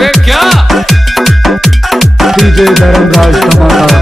ये क्या? डीजे धर्मराज धमाका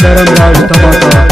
धर्मराज धमाका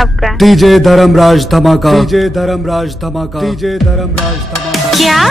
आपका। डीजे धर्मराज धमाका। डीजे धर्मराज धमाका। डीजे धर्मराज धमाका। क्या?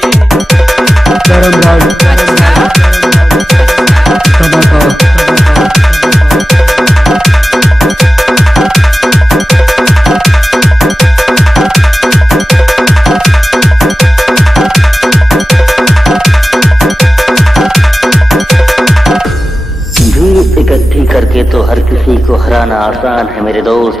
करके तो हर किसी को हराना आसान है मेरे दोस्त।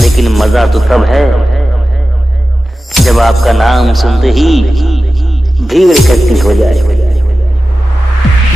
लेकिन मज़ा तो तब है जब आपका नाम सुनते ही भीड़ इकट्ठी हो जाए।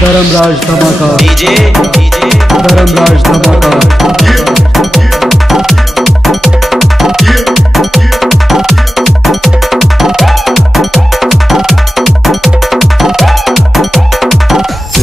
धर्मराज धमाका। डीजे धर्मराज धमाका।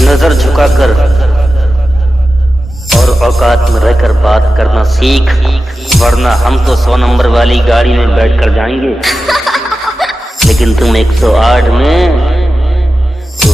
नज़र झुकाकर में रहकर बात करना सीख वरना हम तो सौ नंबर वाली गाड़ी में बैठ कर जाएँगे। लेकिन तुम 108 में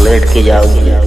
लेट के जाओगे।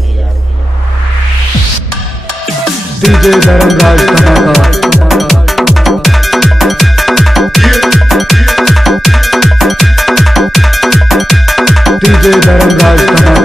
डीजे धर्मराज धमाका डीजे धर्मराज धमाका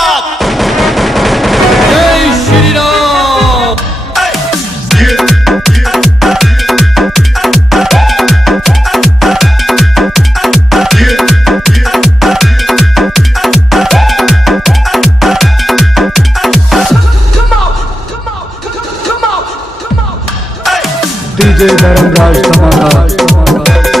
डीजे धर्मराज धमाका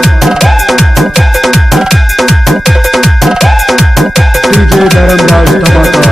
डीजे धर्मराज धमाका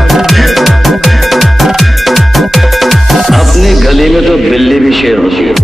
अपने गली में तो बिल्ली भी शेर होती है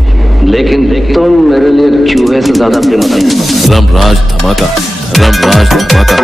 लेकिन तुम मेरे लिए चूहे से ज़्यादा धमाका धर्मराज धमाका धर्मराज धमाका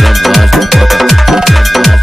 धर्मराज धमाका।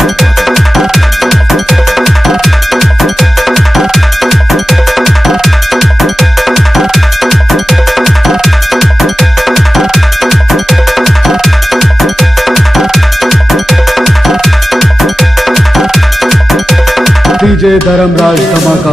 डीजे धर्मराज धमाका।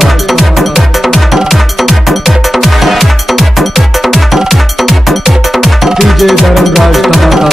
डीजे धर्मराज धमाका।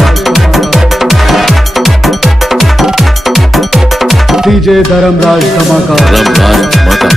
डीजे धर्मराज धमाका। धर्मराज धमाका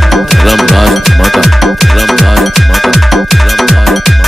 धर्मराज धमाका धर्मराज धमाका धर्मराज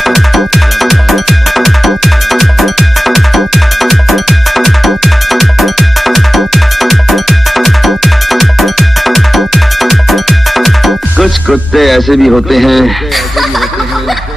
कुछ कुत्ते ऐसे भी होते हैं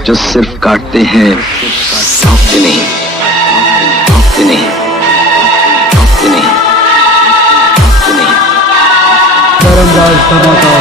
जो सिर्फ़ काटते हैं। भौंकते नहीं। नहीं। नहीं। धर्मराज धमाका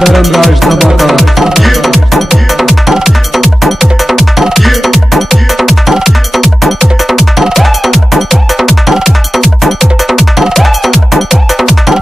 धर्मराज धमाका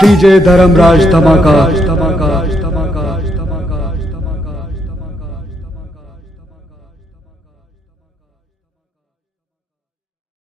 डीजे धर्मराज धमाका 頭が